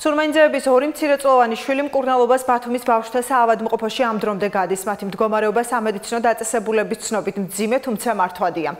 სურმენძეების ორი მცირეწლოვანი შვილი მკურნალობას ბათუმის ბავშვთა საავადმყოფოში ამ დრომდე გადის. მათი მდგომარეობა სამედიცინო დაწესებულების ცნობით მძიმე, თუმცა მართვადია.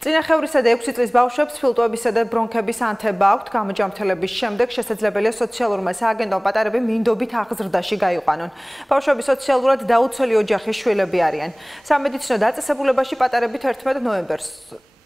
წინახევრისა და 6 წლის ბავშვებს ფილტვებისა და ბრონქების ანთება აქვთ. გამოჯამრთელების შემდეგ შესაძლებელია სოციალურმა სააგენტომ პატარები მინდობით აღზრდაში გაიყვანონ. ბავშვები სოციალურად დაუცველი ოჯახის შვილები არიან. სამედიცინო დაწესებულებაში პატარები 11 ნოემბერს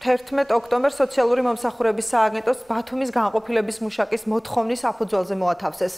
11 ოქტომბერს სოციალური მომსახურების სააგენტოს ბათუმის განყოფილების მუშაკის მოთხოვნის საფუძველზე მოათავსეს.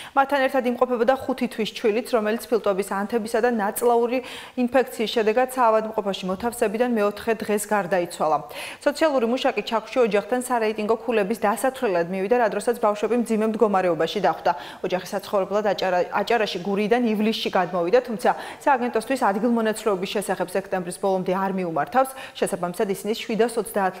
მათთან ერთად იმყოფებოდა 5 თვის ჩვილიც, რომელიც ფილტვების ანთებისა და ნაწლაური ინფექციის შედეგად საავადმყოფოში მოთავსებიდან მეოთხე დღეს გარდაიცვალა. სოციალური მუშაკი ჩაქვში ოჯახთან სარეიტინგო ქულების დასათვლელად მივიდა, რადგანაც ბავშვები მძიმე მდგომარეობაში დახვდა. ოჯახი საცხოვრებლად აჭარა აჭარაში გურიდან ივლისში გადმოვიდა, თუმცა სააგენტოსთვის ადგილმონაცვლეობის შესახებ სექტემბრის ბოლომდე არ მიუმართავს. შესაბამისად ისინი 7 20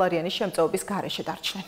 ლარიანის შემწეობის გარეშე დარჩნენ.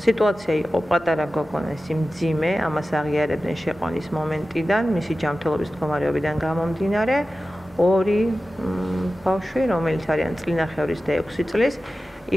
სიტუაცია იყო პატარა გოგონას იმძიმე, ამას აღიარებდნენ შეყვანის მომენტიდან, მისი ჯანმრთელობის მდგომარეობიდან გამომდინარე, ორი ბავშვი, რომელიც არიან წლინახევრის და 6 წლის,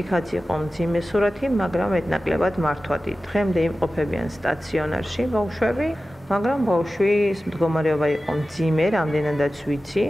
იქაც იყო მძიმე სურათი, მაგრამ მეტნაკლებად მართვადი. დღემდე იმყოფებიან სტაციონარში ბავშვები, მაგრამ ბავშვის მდგომარეობა იყო მძიმე, რამდენადაც ვიცი,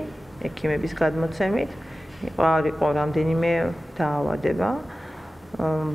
ექიმების გადმოცემით. იყო არისო რამდენიმე დაავადება.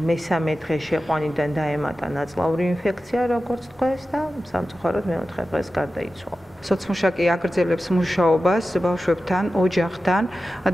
მესამე დღე შეყვანიდან დაემატა ნაწლავური ინფექცია, როგორც თქვეს და სამწუხაროდ მეოთხე დღეს გარდაიცვალა. სოციმუშაკი აგრძელებს მუშაობას ბავშვებთან, ოჯახთან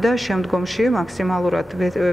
და შემდგომში მაქსიმალურად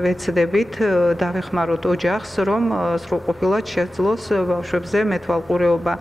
ვეცდებით დავეხმაროთ ოჯახს, რომ სრულყოფილად შეძლოს ბავშვებზე მეთვალყურეობა.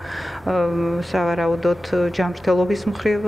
სავარაუდოდ ჯანმრთელობის მხრივ,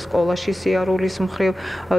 სკოლაში სიარულის მხრივ,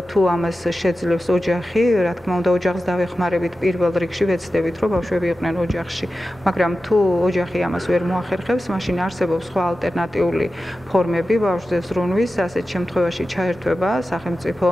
თუ ამას შეძლებს ოჯახი, რა თქმა უნდა ოჯახს დავეხმარებით პირველ რიგში ვეცდებით, რომ ბავშვები იყვნენ ოჯახში, მაგრამ თუ ოჯახი ამას ვერ მოახერხებს, მაშინ არსებობს სხვა ალტერნატიული ფორმები ბავშვზე ზრუნვის, ასეთ შემთხვევაში ჩაერთვება სახელმწიფო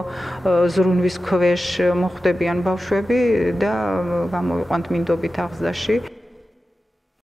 ზრუნვის ქვეშ მოხდებიან ბავშვები და გამოვიყვანთ მინდობით აღზრდაში.